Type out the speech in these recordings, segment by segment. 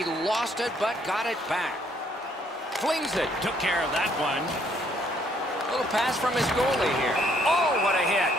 He lost it, but got it back. Flings it. Took care of that one. Little pass from his goalie here. Oh, what a hit.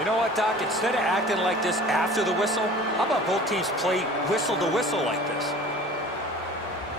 You know what, Doc? Instead of acting like this after the whistle, how about both teams play whistle to whistle like this?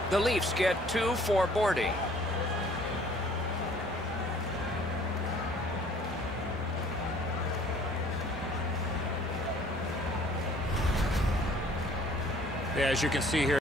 The Leafs get two for boarding. Yeah, as you can see here,